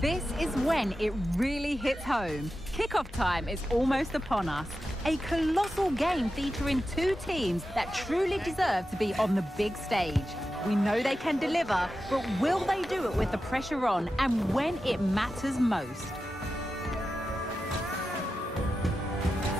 This is when it really hits home. Kickoff time is almost upon us. A colossal game featuring two teams that truly deserve to be on the big stage. We know they can deliver, but will they do it with the pressure on and when it matters most?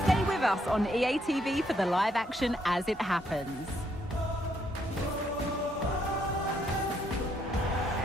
Stay with us on EA TV for the live action as it happens.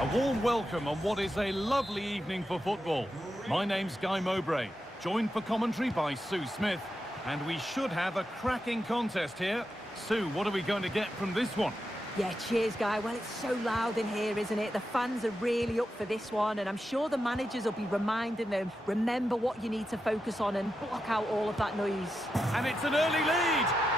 A warm welcome on what is a lovely evening for football. My name's Guy Mowbray, joined for commentary by Sue Smith, and we should have a cracking contest here. Sue, what are we going to get from this one? Yeah, cheers, Guy. Well, it's so loud in here, isn't it? The fans are really up for this one, and I'm sure the managers will be reminding them, remember what you need to focus on and block out all of that noise. And it's an early lead!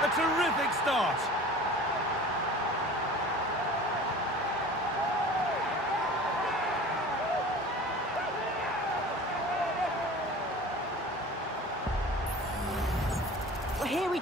A terrific start!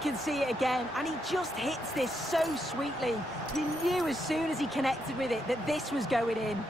Can see it again, and he just hits this so sweetly. You knew as soon as he connected with it that this was going in.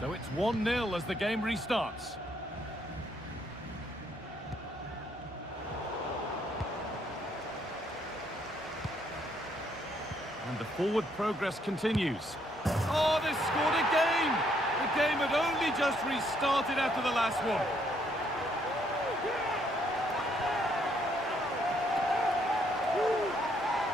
So it's 1-0 as the game restarts. And the forward progress continues. Had only just restarted after the last one.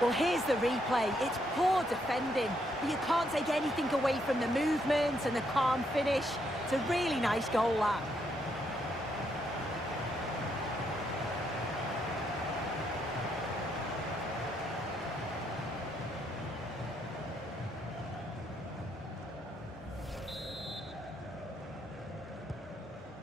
Well, here's the replay. It's poor defending, you can't take anything away from the movement and the calm finish. It's a really nice goal, that.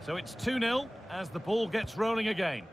So it's 2-0 as the ball gets rolling again.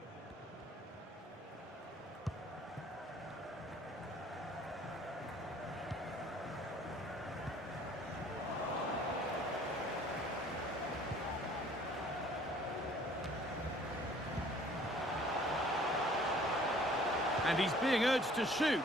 And he's being urged to shoot.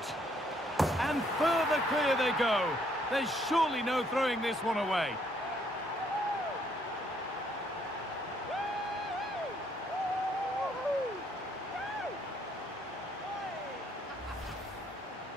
And further clear they go. There's surely no throwing this one away.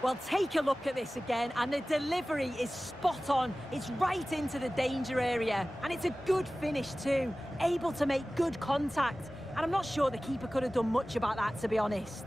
Well, take a look at this again, and the delivery is spot on. It's right into the danger area, and it's a good finish too. Able to make good contact, and I'm not sure the keeper could have done much about that, to be honest.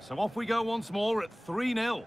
So off we go once more at 3-0.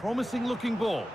Promising looking ball.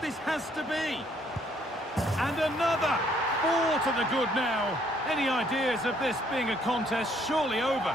This has to be. And another. Four to the good now. Any ideas of this being a contest surely over?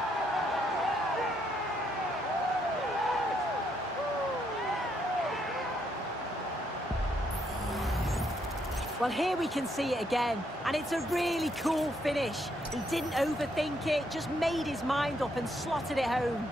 Well, here we can see it again, and it's a really cool finish. He didn't overthink it, just made his mind up and slotted it home.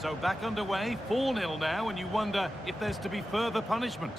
So back underway, 4-0 now, and you wonder if there's to be further punishment.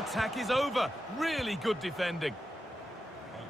Attack is over. Really good defending.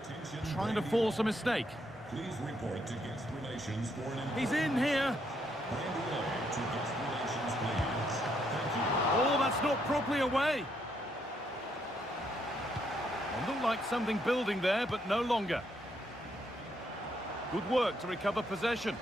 Attention, Trying to force a mistake. Please report to guest relations for an He's in here. To guest relations, please. Thank you. Oh, that's not properly away. It looked like something building there, but no longer. Good work to recover possession.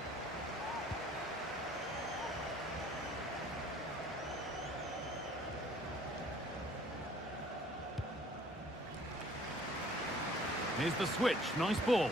Here's the switch. Nice ball.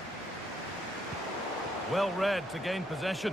Well read to gain possession.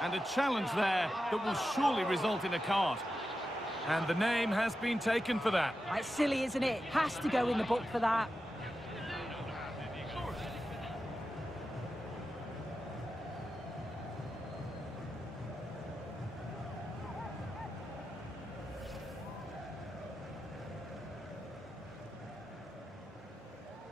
And a challenge there that will surely result in a card. And the name has been taken for that. It's silly, isn't it? Has to go in the book for that.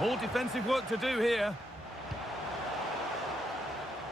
More defensive work to do here.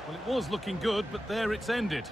Well, it was looking good, but there it's ended.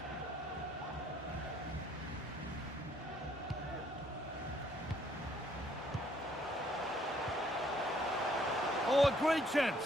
Oh, a great chance.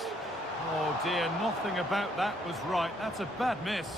Oh, dear, nothing about that was right. That's a bad miss.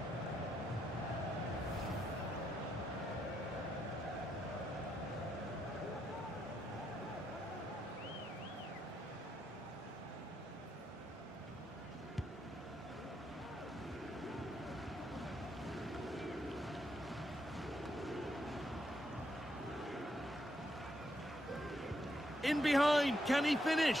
In behind, can he finish?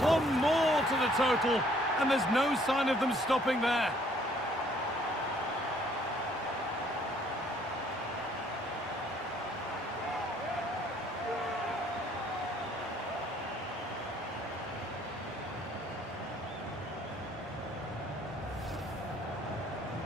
One more to the total, and there's no sign of them stopping there.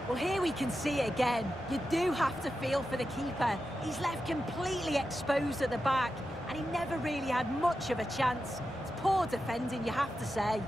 Well, here we can see it again. You do have to feel for the keeper. He's left completely exposed at the back, and he never really had much of a chance. It's poor defending, you have to say.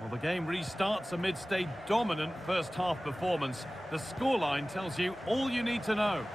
Well, the game restarts amidst a dominant first-half performance. The scoreline tells you all you need to know.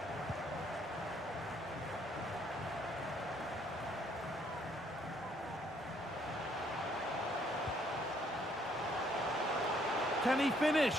Can he finish?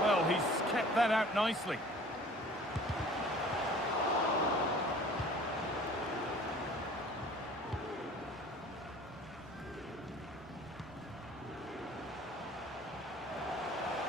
Well, he's kept that out nicely.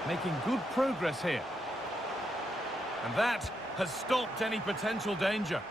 Making good progress here. And that has stopped any potential danger.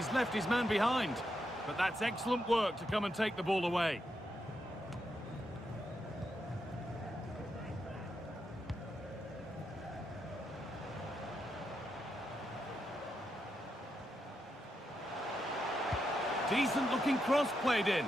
He's left his man behind. But that's excellent work to come and take the ball away. Decent looking cross played in.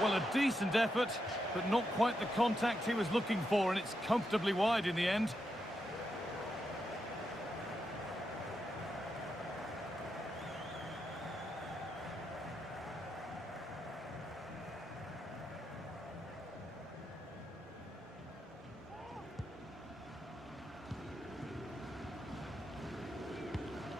Well, a decent effort, but not quite the contact he was looking for, and it's comfortably wide in the end.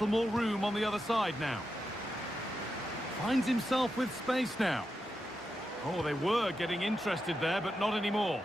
Little more room on the other side now. Finds himself with space now. Oh, they were getting interested there, but not anymore.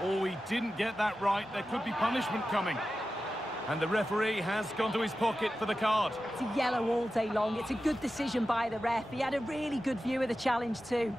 Oh, he didn't get that right. There could be punishment coming. And the referee has gone to his pocket for the card. It's a yellow all day long. It's a good decision by the ref. He had a really good view of the challenge too.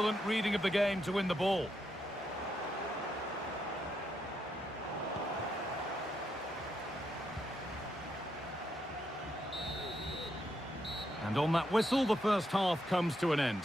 Excellent reading of the game to win the ball. And on that whistle, the first half comes to an end.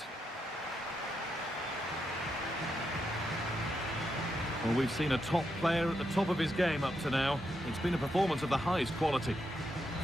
Well, we've seen a top player at the top of his game up to now. It's been a performance of the highest quality.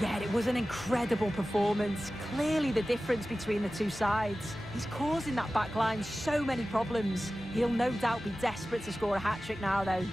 Yeah, it was an incredible performance. Clearly the difference between the two sides. He's causing that back line so many problems. He'll no doubt be desperate to score a hat-trick now, though.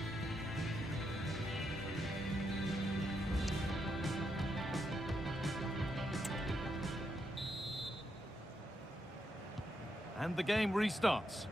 And the game restarts.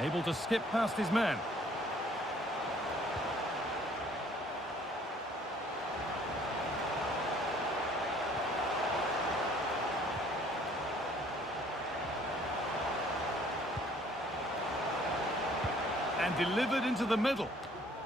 Able to skip past his man. And delivered into the middle.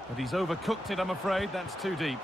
But he's overcooked it, I'm afraid. That's too deep.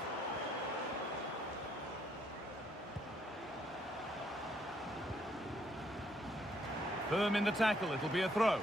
Firm in the tackle, it'll be a throw.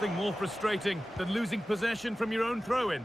Nothing more frustrating than losing possession from your own throw-in.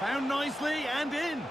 Found nicely and in.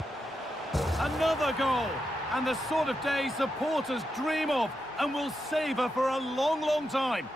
Another goal. And the sort of day supporters dream of and will savour for a long, long time.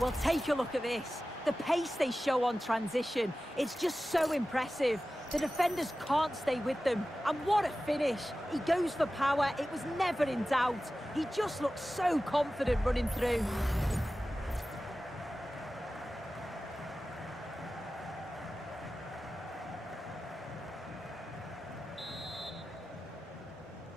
Well, take a look at this. The pace they show on transition, it's just so impressive. The defenders can't stay with them. And what a finish. He goes for power. It was never in doubt. He just looks so confident running through.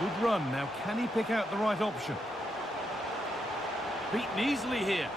Good run. Now, can he pick out the right option? Beaten easily here.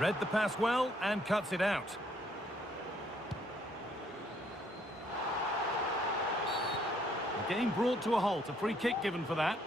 Read the pass well and cuts it out. The game brought to a halt. A free kick given for that.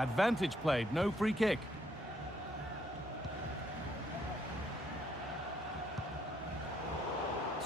Advantage played, no free kick.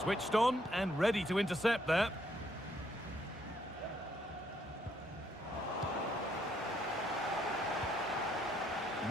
Switched on and ready to intercept there.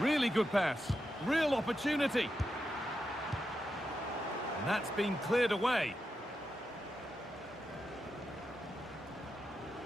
Really good pass. Real opportunity. And that's been cleared away.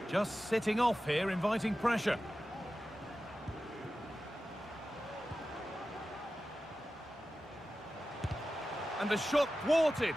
Just sitting off here, inviting pressure. And the shot thwarted.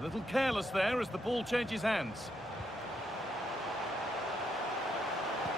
A little careless there as the ball changes hands.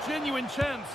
Genuine chance.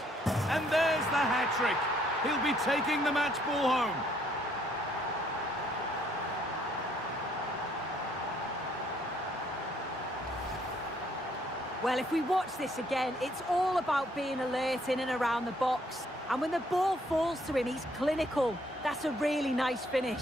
And there's the hat-trick. He'll be taking the match ball home. Well, if we watch this again, it's all about being alert in and around the box. And when the ball falls to him, he's clinical. That's a really nice finish.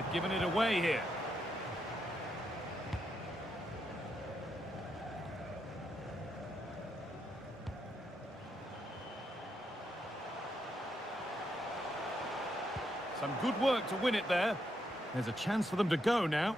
They've given it away here. Some good work to win it there. There's a chance for them to go now.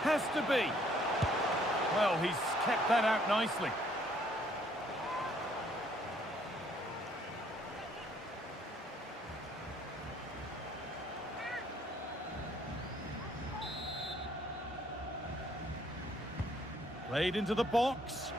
Has to be. Well, he's kept that out nicely. Played into the box.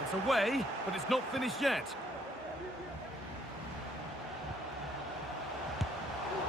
It's away, but it's not finished yet.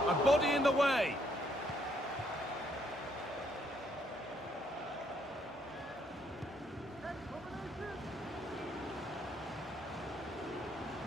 A body in the way.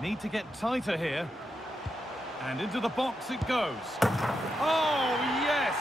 Need to get tighter here. And into the box it goes. Oh, yes!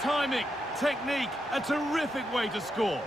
Timing, technique, a terrific way to score.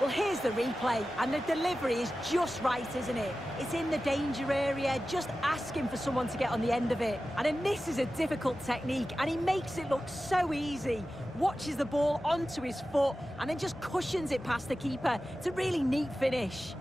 Well, here's the replay, and the delivery is just right, isn't it? It's in the danger area, just asking for someone to get on the end of it. And then this is a difficult technique, and he makes it look so easy. Watches the ball onto his foot, and then just cushions it past the keeper. It's a really neat finish.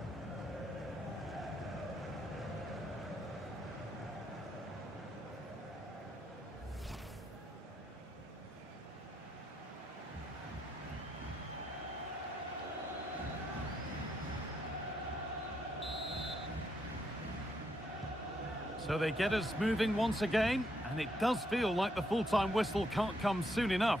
So they get us moving once again, and it does feel like the full-time whistle can't come soon enough.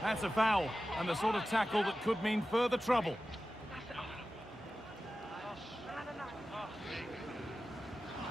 That's a foul, and the sort of tackle that could mean further trouble.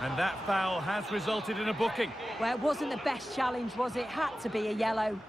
And that foul has resulted in a booking. Well, it wasn't the best challenge, was it? Had to be a yellow.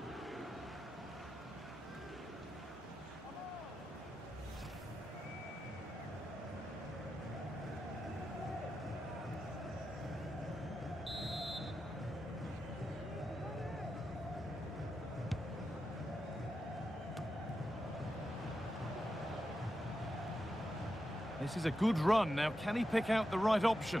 This is a good run. Now, can he pick out the right option?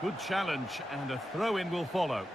Good challenge, and a throw-in will follow.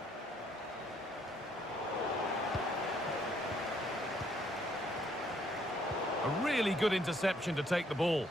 A really good interception to take the ball.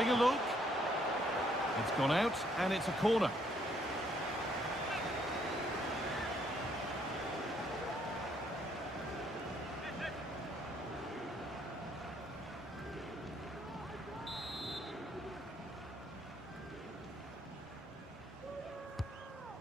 Having a look. It's gone out, and it's a corner.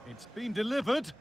It's been delivered.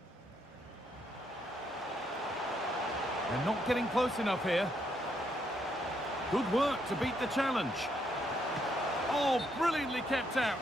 They're not getting close enough here. Good work to beat the challenge. Brilliantly kept out.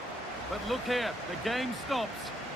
But look here, the game stops.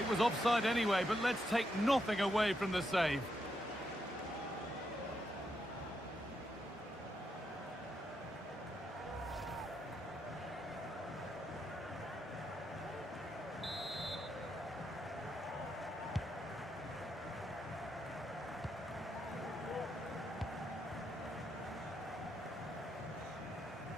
It was offside anyway, but let's take nothing away from the save.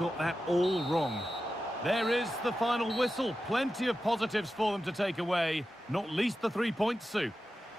Got that all wrong. There is the final whistle. Plenty of positives for them to take away, not least the three points, Sue.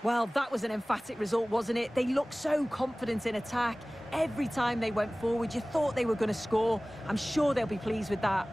Well, that was an emphatic result, wasn't it? They looked so confident in attack. Every time they went forward, you thought they were going to score. I'm sure they'll be pleased with that.